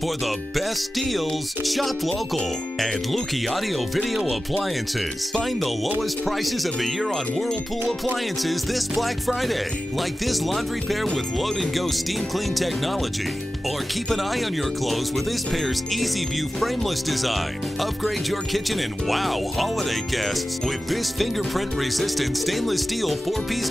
For the best deals, shop local. at Luecke Audio Video Appliances. Find the lowest prices of the year on Whirlpool appliances this Black Friday. Like this laundry pair with load and go steam clean technology. Or keep an eye on your clothes with this pair's Easy View frameless design. Upgrade your kitchen and wow holiday guests with this fingerprint resistant stainless steel four piece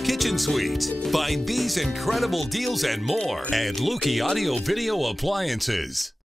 kitchen suite. Find these incredible deals and more at Luecke Audio Video Appliances.